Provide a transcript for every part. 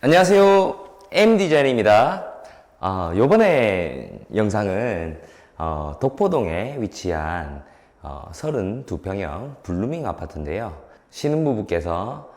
안녕하세요. M디자인입니다. 어, 요번에 영상은 어, 독포동에 위치한 어, 32평형 블루밍 아파트인데요. 신혼부부께서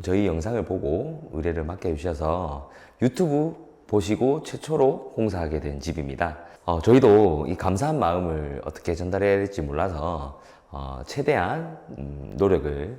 저희 영상을 보고 의뢰를 맡겨주셔서 유튜브 보시고 최초로 공사하게 된 집입니다. 어, 저희도 이 감사한 마음을 어떻게 전달해야 될지 몰라서 어, 최대한 음, 노력을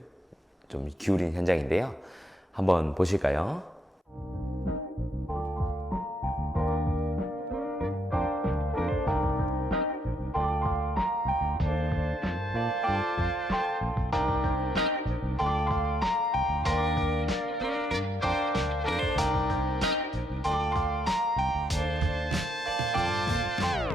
좀 기울인 현장인데요. 한번 보실까요? thank you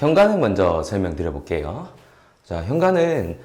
현관을 먼저 설명드려 볼게요. 자, 현관은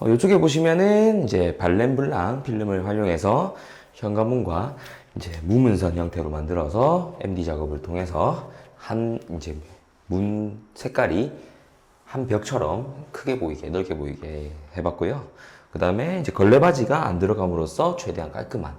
어, 이쪽에 보시면은 이제 발렌블랑 필름을 활용해서 현관문과 이제 무문선 형태로 만들어서 MD 작업을 통해서 한 이제 문 색깔이 한 벽처럼 크게 보이게 넓게 보이게 해봤고요. 그 다음에 이제 걸레바지가 안 들어감으로써 최대한 깔끔한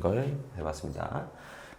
걸 해봤습니다.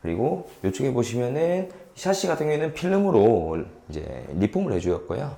그리고 이쪽에 보시면은 샤시 같은 경우에는 필름으로 이제 리폼을 해주었고요.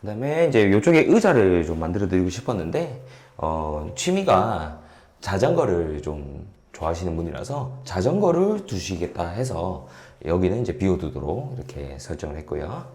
그 다음에 이제 이쪽에 의자를 좀 만들어 드리고 싶었는데, 어, 취미가 자전거를 좀 좋아하시는 분이라서 자전거를 두시겠다 해서 여기는 이제 비워두도록 이렇게 설정을 했고요.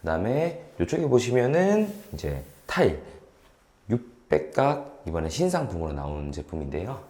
그 다음에 이쪽에 보시면은 이제 타일, 600각 이번에 신상품으로 나온 제품인데요.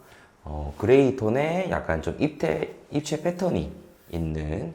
어, 그레이 톤에 약간 좀 입체, 입체 패턴이 있는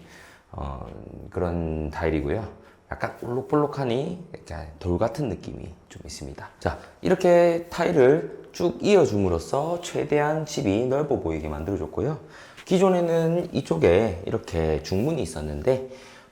어, 그런 타일이고요. 약간 볼록볼록하니 약간 돌 같은 느낌이 좀 있습니다. 자, 이렇게 타일을 쭉 이어줌으로써 최대한 집이 넓어 보이게 만들어줬고요. 기존에는 이쪽에 이렇게 중문이 있었는데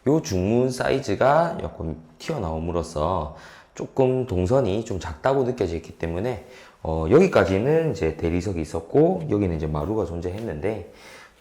이 중문 사이즈가 조금 튀어나옴으로써 조금 동선이 좀 작다고 느껴졌기 때문에 어, 여기까지는 이제 대리석이 있었고 여기는 이제 마루가 존재했는데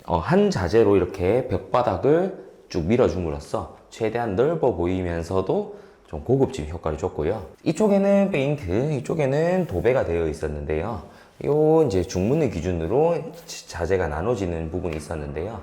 어, 한 자재로 이렇게 벽바닥을 쭉 밀어줌으로써 최대한 넓어 보이면서도 좀 고급진 효과를 줬고요. 이쪽에는 페인트, 이쪽에는 도배가 되어 있었는데요. 요 이제 중문을 기준으로 자재가 나눠지는 부분이 있었는데요.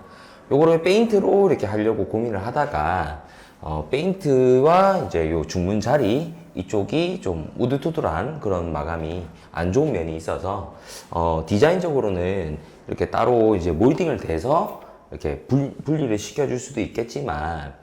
요거를 페인트로 이렇게 하려고 고민을 하다가 어, 페인트와 이제 요 중문 자리 이쪽이 좀 우두투두한 그런 마감이 안 좋은 면이 있어서 어, 디자인적으로는 이렇게 따로 이제 몰딩을 대서 이렇게 분, 분리를 시켜줄 수도 있겠지만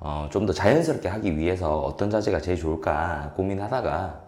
어, 좀 더 자연스럽게 하기 위해서 어떤 자재가 제일 좋을까 고민하다가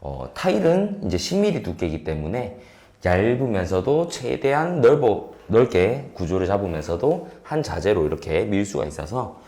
어, 타일은 이제 10mm 두께이기 때문에 얇으면서도 최대한 넓어 넓게 구조를 잡으면서도 한 자재로 이렇게 밀 수가 있어서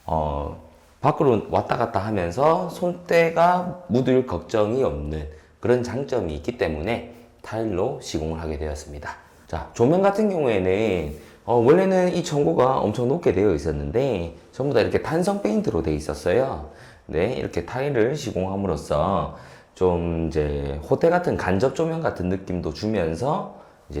어, 밖으로 왔다 갔다 하면서 손때가 묻을 걱정이 없는 그런 장점이 있기 때문에 타일로 시공을 하게 되었습니다. 자, 조명 같은 경우에는 어, 원래는 이 전고가 엄청 높게 되어 있었는데 전부 다 이렇게 탄성 페인트로 되어 있었어요. 네, 이렇게 타일을 시공함으로써 좀 이제 호텔 같은 간접 조명 같은 느낌도 주면서 이제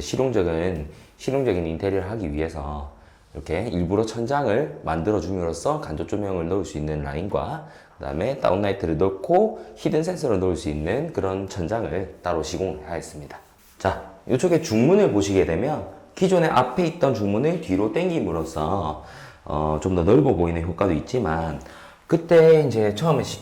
실용적인 실용적인 인테리어를 하기 위해서 이렇게 일부러 천장을 만들어 줌으로써 간접 조명을 넣을 수 있는 라인과 그 다음에 다운라이트를 넣고 히든 센서를 넣을 수 있는 그런 천장을 따로 시공하였습니다. 자, 이쪽에 중문을 보시게 되면 기존에 앞에 있던 중문을 뒤로 당김으로써 어, 좀 더 넓어 보이는 효과도 있지만 그때 이제 처음에 시,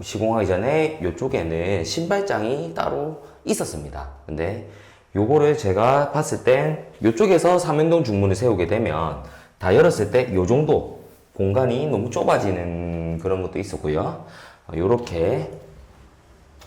시공하기 전에 이쪽에는 신발장이 따로 있었습니다. 근데 요거를 제가 봤을 땐 이쪽에서 삼연동 중문을 세우게 되면 다 열었을 때요 정도 공간이 너무 좁아지는 그런 것도 있었고요. 이렇게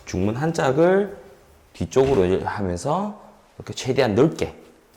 중문 한 짝을 뒤쪽으로 하면서 이렇게 최대한 넓게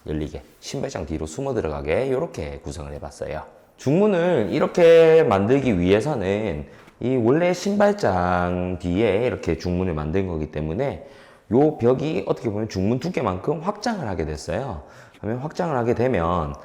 열리게 신발장 뒤로 숨어 들어가게 이렇게 구성을 해봤어요. 중문을 이렇게 만들기 위해서는 이 원래 신발장 뒤에 이렇게 중문을 만든 거기 때문에 요 벽이 어떻게 보면 중문 두께만큼 확장을 하게 됐어요. 그러면 확장을 하게 되면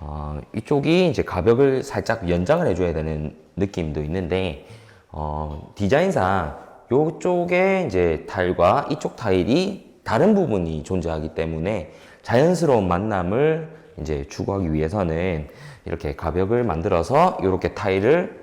어, 이쪽이 이제 가벽을 살짝 연장을 해줘야 되는 느낌도 있는데 어, 디자인상 요쪽에 이제 타일과 이쪽 타일이 다른 부분이 존재하기 때문에 자연스러운 만남을 이제 추구하기 위해서는 이렇게 가벽을 만들어서 이렇게 타일을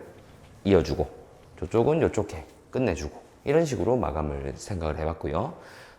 이어주고 저쪽은 요쪽에 끝내주고 이런 식으로 마감을 생각을 해봤고요.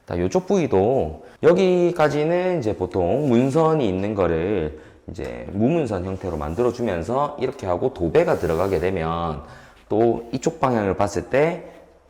자, 이쪽 부위도 여기까지는 이제 보통 문선이 있는 거를 이제 무문선 형태로 만들어주면서 이렇게 하고 도배가 들어가게 되면 또 이쪽 방향을 봤을 때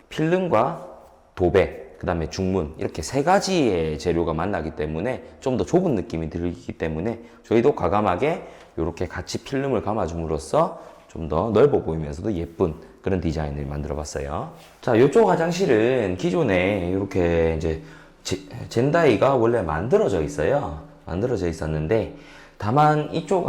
필름과 도배, 그 다음에 중문 이렇게 세 가지의 재료가 만나기 때문에 좀 더 좁은 느낌이 들기 때문에 저희도 과감하게 이렇게 같이 필름을 감아줌으로써 좀 더 넓어 보이면서도 예쁜 그런 디자인을 만들어 봤어요. 자, 이쪽 화장실은 기존에 이렇게 이제 제- 젠다이가 원래 만들어져 있어요. 만들어져 있었는데 다만 이쪽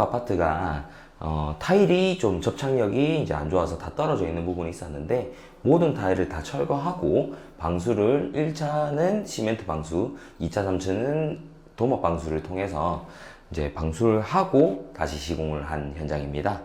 아파트가 어, 타일이 좀 접착력이 이제 안 좋아서 다 떨어져 있는 부분이 있었는데 모든 타일을 다 철거하고 방수를 1차는 시멘트 방수, 2차, 3차는 도마 방수를 통해서 이제 방수를 하고 다시 시공을 한 현장입니다.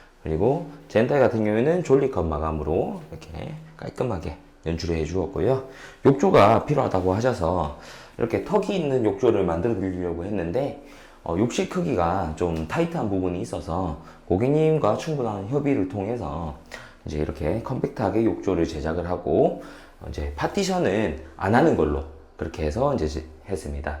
그리고 젠타이 같은 경우에는 졸리컵 마감으로 이렇게 깔끔하게 연출을 해 주었고요. 욕조가 필요하다고 하셔서 이렇게 턱이 있는 욕조를 만들어 드리려고 했는데 어, 욕실 크기가 좀 타이트한 부분이 있어서 고객님과 충분한 협의를 통해서 이제 이렇게 컴팩트하게 욕조를 제작을 하고 어, 이제 파티션은 안 하는 걸로 그렇게 해서 이제 제- 했습니다.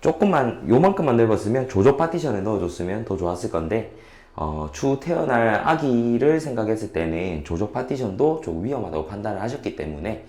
조금만 요만큼만 넓었으면 조조 파티션을 넣어줬으면 더 좋았을 건데 어, 추후 태어날 아기를 생각했을 때는 조조 파티션도 좀 위험하다고 판단을 하셨기 때문에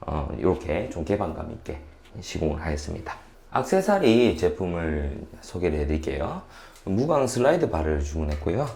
어, 이렇게 좀 개방감 있게 시공을 하였습니다. 악세사리 제품을 소개를 해드릴게요. 무광 슬라이드 바를 주문했고요.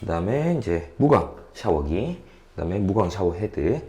그 다음에 이제 무광 샤워기, 그 다음에 무광 샤워 헤드,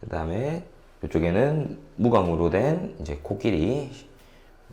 그 다음에 이쪽에는 무광으로 된 이제 코끼리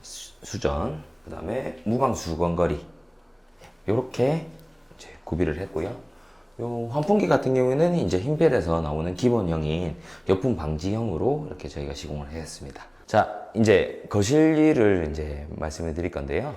수- 수전, 그 다음에 무광 수건거리 이렇게 이제 구비를 했고요. 요 환풍기 같은 경우에는 이제 흰펠에서 나오는 기본형인 여품 방지형으로 이렇게 저희가 시공을 했습니다. 자, 이제 거실을 이제 말씀을 드릴 건데요.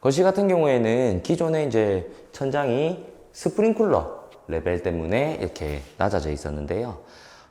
거실 같은 경우에는 기존에 이제 천장이 스프링쿨러 레벨 때문에 이렇게 낮아져 있었는데요.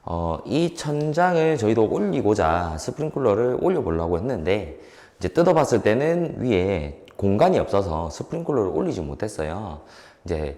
어, 이 천장을 저희도 올리고자 스프링쿨러를 올려보려고 했는데 이제 뜯어봤을 때는 위에 공간이 없어서 스프링쿨러를 올리지 못했어요. 이제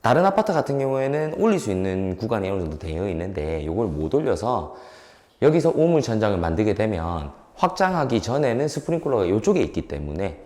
다른 아파트 같은 경우에는 올릴 수 있는 구간이 어느 정도 되어 있는데 이걸 못 올려서 여기서 우물 천장을 만들게 되면 확장하기 전에는 스프링쿨러가 이쪽에 있기 때문에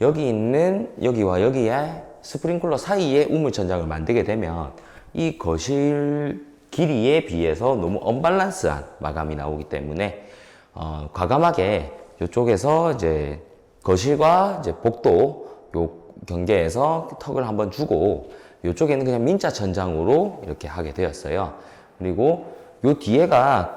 여기 있는 여기와 여기에 스프링쿨러 사이에 우물 천장을 만들게 되면 이 거실 길이에 비해서 너무 언밸런스한 마감이 나오기 때문에 어, 과감하게 이쪽에서 이제 거실과 이제 복도 요 경계에서 턱을 한번 주고 이쪽에는 그냥 민자 천장으로 이렇게 하게 되었어요. 그리고 요 뒤에가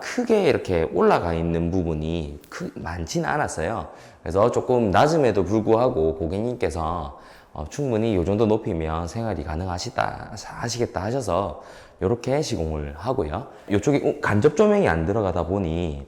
크게 이렇게 올라가 있는 부분이 크, 많지는 않았어요. 그래서 조금 낮음에도 불구하고 고객님께서 어, 충분히 요 정도 높이면 생활이 가능하시다 하시겠다 하셔서 이렇게 시공을 하고요. 이쪽에 간접 조명이 안 들어가다 보니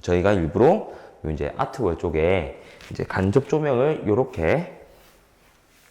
저희가 일부러 요 이제 아트월 쪽에 이제 간접 조명을 이렇게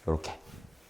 이렇게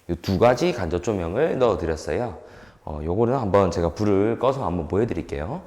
이두 가지 간접 조명을 넣어 드렸어요. 어, 요거는 한번 제가 불을 꺼서 한번 보여드릴게요.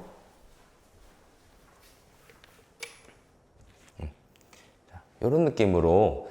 이런 느낌으로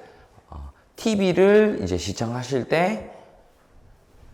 TV를 이제 시청하실 때,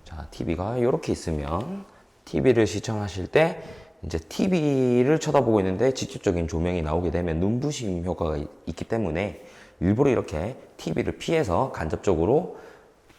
자, TV가 이렇게 있으면 TV를 시청하실 때 이제 TV를 쳐다보고 있는데 직접적인 조명이 나오게 되면 눈부심 효과가 있- 있기 때문에 일부러 이렇게 TV를 피해서 간접적으로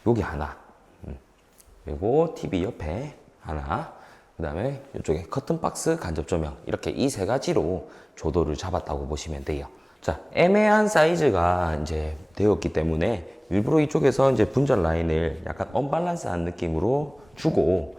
여기 하나, 음, 그리고 TV 옆에 하나, 그 다음에 이쪽에 커튼 박스 간접 조명 이렇게 이 세 가지로 조도를 잡았다고 보시면 돼요. 자, 애매한 사이즈가 이제 되었기 때문에 일부러 이쪽에서 이제 분절 라인을 약간 언밸런스한 느낌으로 주고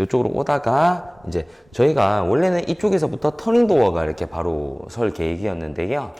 이쪽으로 오다가 이제 저희가 원래는 이쪽에서부터 터닝 도어가 이렇게 바로 설 계획이었는데요.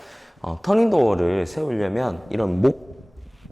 어, 터닝 도어를 세우려면 이런 목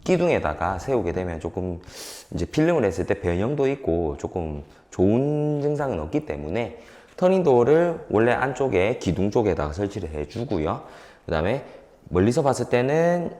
기둥에다가 세우게 되면 조금 이제 필름을 했을 때 변형도 있고 조금 좋은 증상은 없기 때문에 터닝 도어를 원래 안쪽에 기둥 쪽에다가 설치를 해주고요. 그 다음에 멀리서 봤을 때는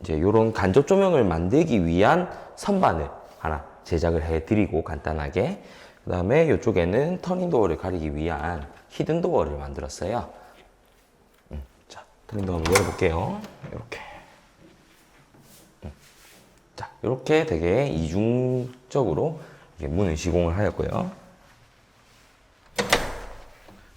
이제 이런 간접 조명을 만들기 위한 선반을 하나 제작을 해드리고 간단하게 그 다음에 이쪽에는 터닝 도어를 가리기 위한 히든 도어를 만들었어요. 음, 자, 터닝 도어 한번 열어볼게요. 이렇게. 자, 이렇게 되게 이중적으로 문을 시공을 하였고요.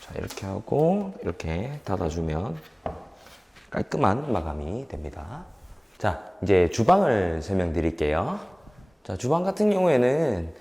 자, 이렇게 하고 이렇게 닫아주면 깔끔한 마감이 됩니다. 자, 이제 주방을 설명드릴게요. 자, 주방 같은 경우에는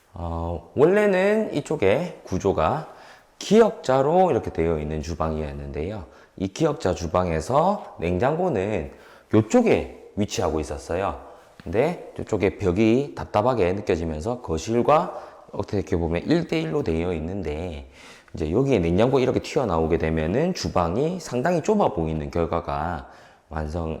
어, 원래는 이쪽에 구조가 기역자로 이렇게 되어 있는 주방이었는데요. 이 기역자 주방에서 냉장고는 이쪽에 위치하고 있었어요. 근데 이쪽에 벽이 답답하게 느껴지면서 거실과 어떻게 보면 1대1로 되어 있는데 이제 여기에 냉장고 이렇게 튀어나오게 되면은 주방이 상당히 좁아 보이는 결과가 완성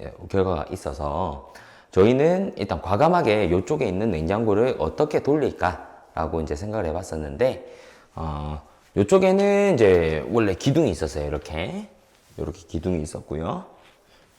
예, 결과가 있어서 저희는 일단 과감하게 이쪽에 있는 냉장고를 어떻게 돌릴까라고 이제 생각을 해봤었는데 어, 이쪽에는 이제 원래 기둥이 있었어요 이렇게. 이렇게 기둥이 있었고요.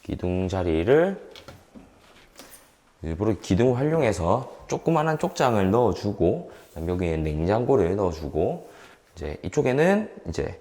기둥 자리를 일부러 기둥을 활용해서 조그만한 쪽장을 넣어주고 여기에 냉장고를 넣어주고 이제 이쪽에는 이제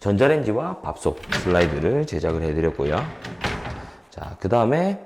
전자레인지와 밥솥 슬라이드를 제작을 해드렸고요. 자, 그 다음에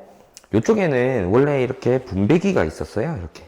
이쪽에는 원래 이렇게 분배기가 있었어요. 이렇게.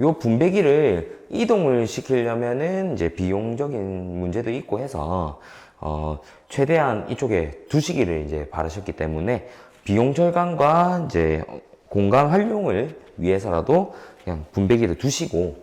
요 분배기를 이동을 시키려면은 이제 비용적인 문제도 있고 해서 어 최대한 이쪽에 두시기를 이제 바라셨기 때문에 비용 절감과 이제 공간 활용을 위해서라도 그냥 분배기를 두시고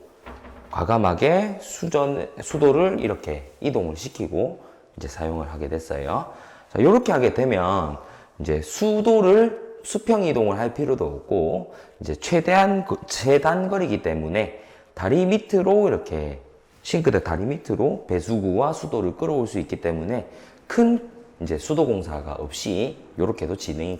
과감하게 수전 수도를 이렇게 이동을 시키고 이제 사용을 하게 됐어요. 자, 이렇게 하게 되면 이제 수도를 수평 이동을 할 필요도 없고 이제 최대한 그- 최단 거리기 때문에 다리 밑으로 이렇게 싱크대 다리 밑으로 배수구와 수도를 끌어올 수 있기 때문에 큰 이제 수도 공사가 없이 이렇게도 진행이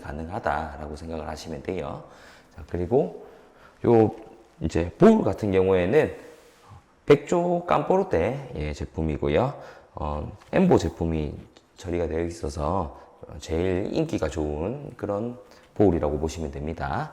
가능하다라고 생각을 하시면 돼요. 자, 그리고 요 이제 볼 같은 경우에는 백조 깜포르테 예, 제품이고요. 어, 엠보 제품이 처리가 되어 있어서 제일 인기가 좋은 그런 보울이라고 보시면 됩니다.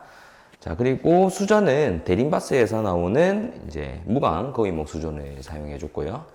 자, 그리고 수전은 대림바스에서 나오는 이제 무광 거위목 수전을 사용해 줬고요.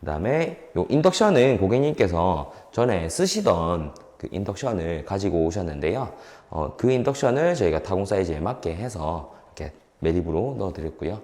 그 다음에 요 인덕션은 고객님께서 전에 쓰시던 그 인덕션을 가지고 오셨는데요. 어, 그 인덕션을 저희가 타공 사이즈에 맞게 해서 이렇게 매립으로 넣어 드렸고요.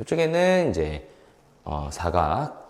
이쪽에는 이제 어, 사각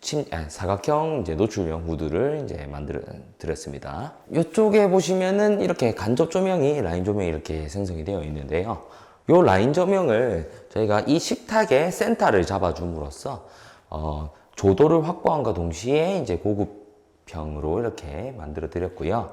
침, 아, 사각형 이제 노출형 후드를 이제 만들어 드렸습니다. 이쪽에 보시면은 이렇게 간접 조명이 라인 조명이 이렇게 생성이 되어 있는데요. 요 라인 조명을 저희가 이 식탁의 센터를 잡아줌으로써 어, 조도를 확보함과 동시에 이제 고급형으로 이렇게 만들어 드렸고요.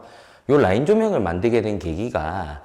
요 라인 조명을 만들게 된 계기가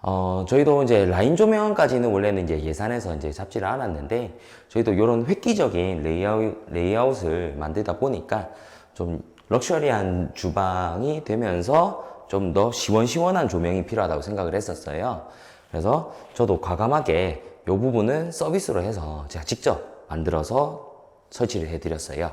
어, 저희도 이제 라인 조명까지는 원래는 이제 예산에서 이제 잡지를 않았는데, 저희도 이런 획기적인 레이아웃, 레이아웃을 만들다 보니까 좀 럭셔리한 주방이 되면서 좀 더 시원시원한 조명이 필요하다고 생각을 했었어요. 그래서 저도 과감하게 이 부분은 서비스로 해서 제가 직접 만들어서 설치를 해드렸어요.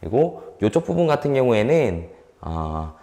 그리고 이쪽 부분 같은 경우에는, 어,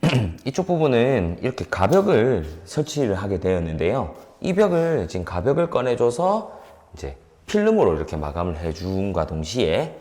이쪽 부분은 이렇게 가벽을 설치를 하게 되었는데요. 이 벽을 지금 가벽을 꺼내줘서 이제 필름으로 이렇게 마감을 해줌과 동시에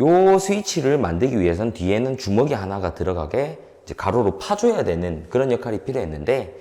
요 스위치를 만들기 위해선 뒤에는 주먹이 하나가 들어가게 이제 가로로 파줘야 되는 그런 역할이 필요했는데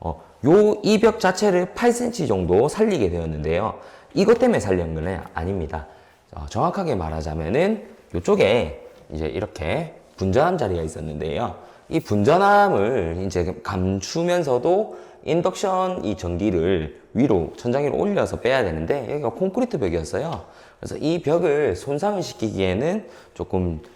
어, 요 이 벽 자체를 8cm 정도 살리게 되었는데요. 이것 때문에 살린 건 아닙니다. 어, 정확하게 말하자면은 이쪽에 이제 이렇게 분전함 자리가 있었는데요. 이 분전함을 이제 감추면서도 인덕션 이 전기를 위로 천장 위로 올려서 빼야 되는데 여기가 콘크리트 벽이었어요. 그래서 이 벽을 손상을 시키기에는 조금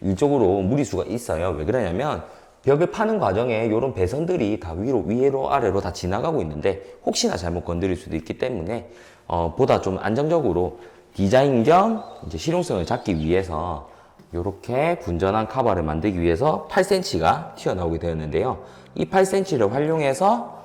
일적으로 무리수가 있어요. 왜 그러냐면 벽을 파는 과정에 이런 배선들이 다 위로 위로 아래로 다 지나가고 있는데 혹시나 잘못 건드릴 수도 있기 때문에 어, 보다 좀 안정적으로 디자인 겸 이제 실용성을 잡기 위해서 이렇게 분전한 카바를 만들기 위해서 8cm가 튀어나오게 되었는데요. 이 8cm를 활용해서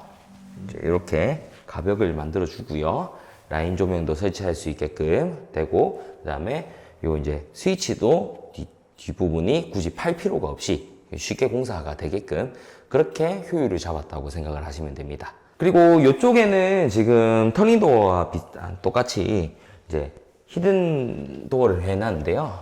이렇게 가벽을 만들어 주고요. 라인 조명도 설치할 수 있게끔 되고 그다음에 요 이제 스위치도 뒤, 뒷부분이 굳이 팔 필요가 없이 쉽게 공사가 되게끔 그렇게 효율을 잡았다고 생각을 하시면 됩니다. 그리고 이쪽에는 지금 터닝 도어와 비슷한 똑같이 이제 히든 도어를 해놨는데요.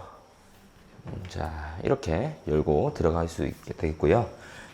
음, 자, 이렇게 열고 들어갈 수 있게 되겠고요.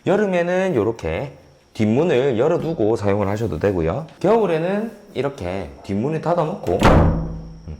여름에는 이렇게 뒷문을 열어두고 사용을 하셔도 되고요. 겨울에는 이렇게 뒷문을 닫아놓고 음,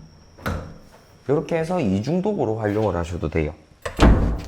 이렇게 해서 이중독으로 활용을 하셔도 돼요.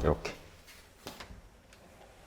이렇게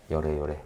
열에 열에.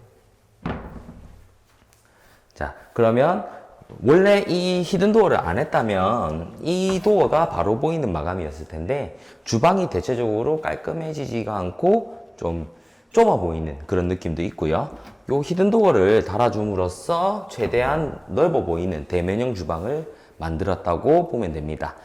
자, 그러면 원래 이 히든 도어를 안 했다면 이 도어가 바로 보이는 마감이었을 텐데 주방이 대체적으로 깔끔해지지가 않고 좀 좁아 보이는 그런 느낌도 있고요. 요 히든 도어를 달아줌으로써 최대한 넓어 보이는 대면형 주방을 만들었다고 보면 됩니다.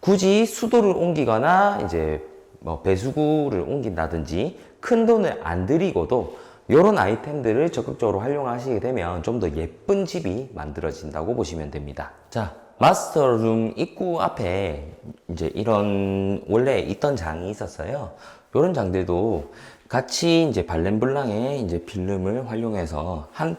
굳이 수도를 옮기거나 이제 뭐 배수구를 옮긴다든지 큰 돈을 안 들이고도 이런 아이템들을 적극적으로 활용하시게 되면 좀 더 예쁜 집이 만들어진다고 보시면 됩니다. 자, 마스터룸 입구 앞에 이제 이런 원래 있던 장이 있었어요. 이런 장들도 같이 이제 발렌블랑의 이제 필름을 활용해서 한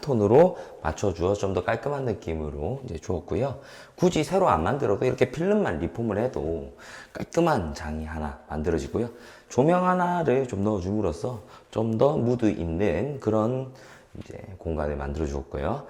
톤으로 맞춰주어 좀 더 깔끔한 느낌으로 이제 주었고요. 굳이 새로 안 만들어도 이렇게 필름만 리폼을 해도 깔끔한 장이 하나 만들어지고요. 조명 하나를 좀 넣어줌으로써 좀 더 무드 있는 그런 이제 공간을 만들어 주었고요.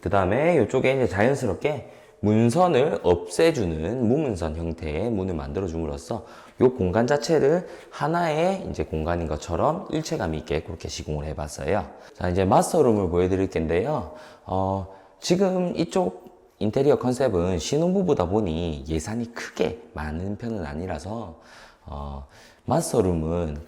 그 다음에 이쪽에 이제 자연스럽게 문선을 없애주는 무문선 형태의 문을 만들어 줌으로써 이 공간 자체를 하나의 이제 공간인 것처럼 일체감 있게 그렇게 시공을 해봤어요. 자, 이제 마스터룸을 보여드릴 텐데요. 어, 지금 이쪽 인테리어 컨셉은 신혼부부다 보니 예산이 크게 많은 편은 아니라서 어, 마스터룸은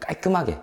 깔끔하게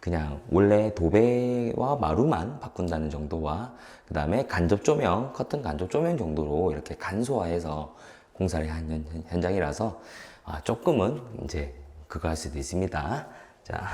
그냥 원래 도배와 마루만 바꾼다는 정도와 그 다음에 간접 조명, 커튼 간접 조명 정도로 이렇게 간소화해서 공사를 한 현- 현장이라서 아, 조금은 이제 그거 할 수도 있습니다. 자.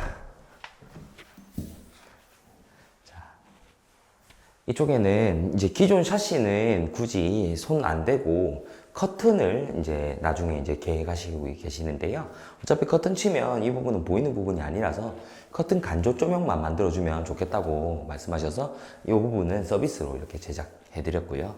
이쪽에는 이제 기존 샤시는 굳이 손 안 대고 커튼을 이제 나중에 이제 계획하시고 계시는데요. 어차피 커튼 치면 이 부분은 보이는 부분이 아니라서 커튼 간접 조명만 만들어주면 좋겠다고 말씀하셔서 이 부분은 서비스로 이렇게 제작해드렸고요.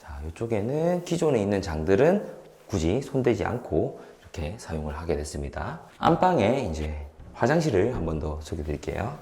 자, 이쪽에는 기존에 있는 장들은 굳이 손대지 않고 이렇게 사용을 하게 됐습니다. 안방에 이제 화장실을 한 번 더 소개드릴게요.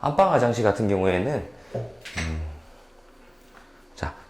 안방 화장실 같은 경우에는 자,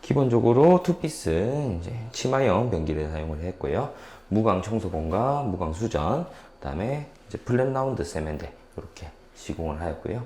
기본적으로 투피스 이제 치마형 변기를 사용을 했고요. 무광 청소공과 무광 수전, 그다음에 이제 플랫 라운드 세면대 이렇게 시공을 하였고요.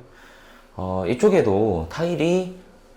어, 이쪽에도 타일이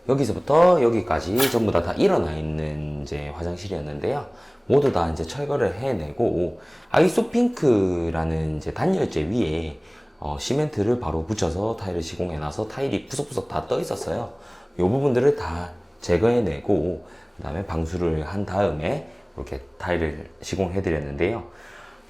여기서부터 여기까지 전부 다 다 일어나 있는 이제 화장실이었는데요. 모두 다 이제 철거를 해내고 아이소핑크라는 이제 단열재 위에 어, 시멘트를 바로 붙여서 타일을 시공해놔서 타일이 푸석푸석 다 떠 있었어요. 이 부분들을 다 제거해내고 그 다음에 방수를 한 다음에 이렇게 타일을 시공해 드렸는데요.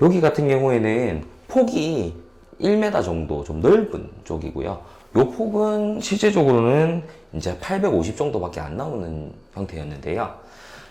여기 같은 경우에는 폭이 1m 정도 좀 넓은 쪽이고요. 이 폭은 실제적으로는 이제 850 정도밖에 안 나오는 형태였는데요.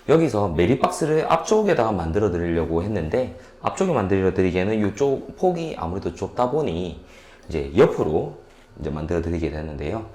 여기서 메리박스를 앞쪽에다가 만들어 드리려고 했는데 앞쪽에 만들어 드리기에는 이쪽 폭이 아무래도 좁다 보니 이제 옆으로 이제 만들어 드리게 되는데요.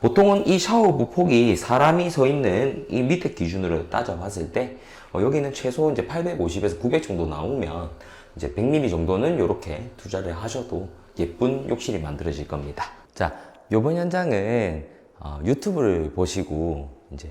보통은 이 샤워부 폭이 사람이 서 있는 이 밑에 기준으로 따져봤을 때 어, 여기는 최소 이제 850에서 900 정도 나오면 이제 100mm 정도는 이렇게 투자를 하셔도 예쁜 욕실이 만들어질 겁니다. 자, 요번 현장은 어, 유튜브를 보시고 이제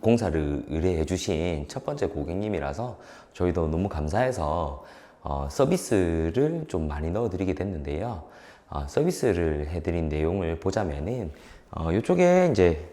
공사를 의뢰해 주신 첫 번째 고객님이라서 저희도 너무 감사해서 어, 서비스를 좀 많이 넣어 드리게 됐는데요. 어, 서비스를 해드린 내용을 보자면은 어, 이쪽에 이제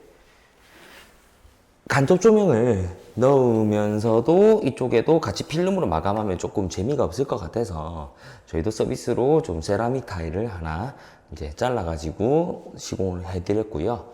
간접 조명을 넣으면서도 이쪽에도 같이 필름으로 마감하면 조금 재미가 없을 것 같아서 저희도 서비스로 좀 세라믹 타일을 하나 이제 잘라가지고 시공을 해드렸고요.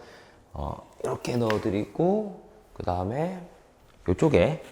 어, 이렇게 넣어드리고 그 다음에 이쪽에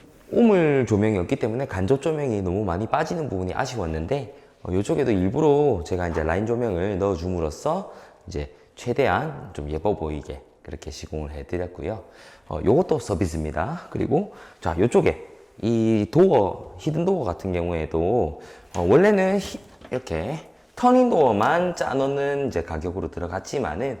우물 조명이었기 때문에 간접 조명이 너무 많이 빠지는 부분이 아쉬웠는데 어, 이쪽에도 일부러 제가 이제 라인 조명을 넣어줌으로써 이제 최대한 좀 예뻐 보이게 그렇게 시공을 해드렸고요. 어, 요것도 서비스입니다. 그리고 자 이쪽에 이 도어 히든 도어 같은 경우에도 어, 원래는 히- 이렇게 터닝 도어만 짜놓는 이제 가격으로 들어갔지만은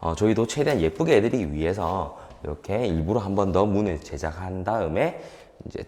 어, 저희도 최대한 예쁘게 해드리기 위해서 이렇게 일부러 한 번 더 문을 제작한 다음에 이제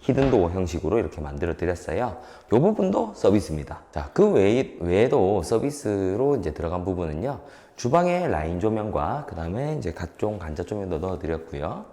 히든도어 형식으로 이렇게 만들어 드렸어요. 이 부분도 서비스입니다. 자, 그 외, 외에도 서비스로 이제 들어간 부분은요. 주방에 라인 조명과 그 다음에 이제 각종 간접 조명도 넣어 드렸고요.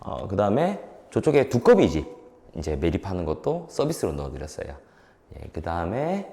어, 그 다음에 저쪽에 두꺼비집 이제 매립하는 것도 서비스로 넣어 드렸어요. 예, 그 다음에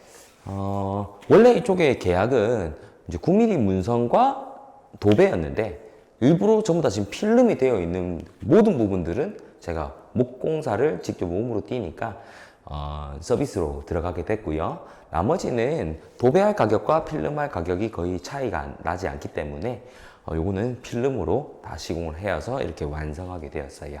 어, 원래 이쪽에 계약은 이제 9mm 문선과 도배였는데 일부러 전부 다 지금 필름이 되어 있는 모든 부분들은 제가 목공사를 직접 몸으로 뛰니까 어, 서비스로 들어가게 됐고요. 나머지는 도배할 가격과 필름할 가격이 거의 차이가 안- 나지 않기 때문에 어, 요거는 필름으로 다 시공을 해서 이렇게 완성하게 되었어요.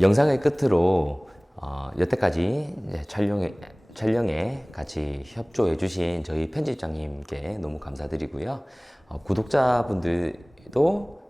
영상의 끝으로 어, 여태까지 촬영에 촬영에 같이 협조해 주신 저희 편집장님께 너무 감사드리고요. 어, 구독자분들도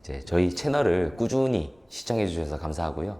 이제 저희 채널을 꾸준히 시청해 주셔서 감사하고요.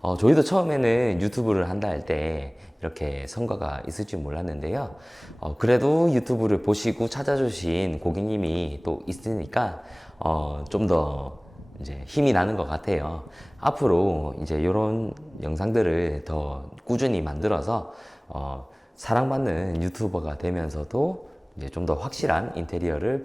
어, 저희도 처음에는 유튜브를 한다 할 때 이렇게 성과가 있을 줄 몰랐는데요. 어, 그래도 유튜브를 보시고 찾아주신 고객님이 또 있으니까 어, 좀더 이제 힘이 나는 것 같아요. 앞으로 이제 이런 영상들을 더 꾸준히 만들어서 어, 사랑받는 유튜버가 되면서도 이제 좀 더 확실한 인테리어를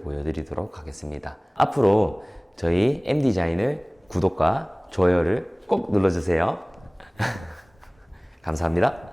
보여드리도록 하겠습니다. 앞으로 저희 M 디자인을 구독과 좋아요를 꼭 눌러주세요. 감사합니다.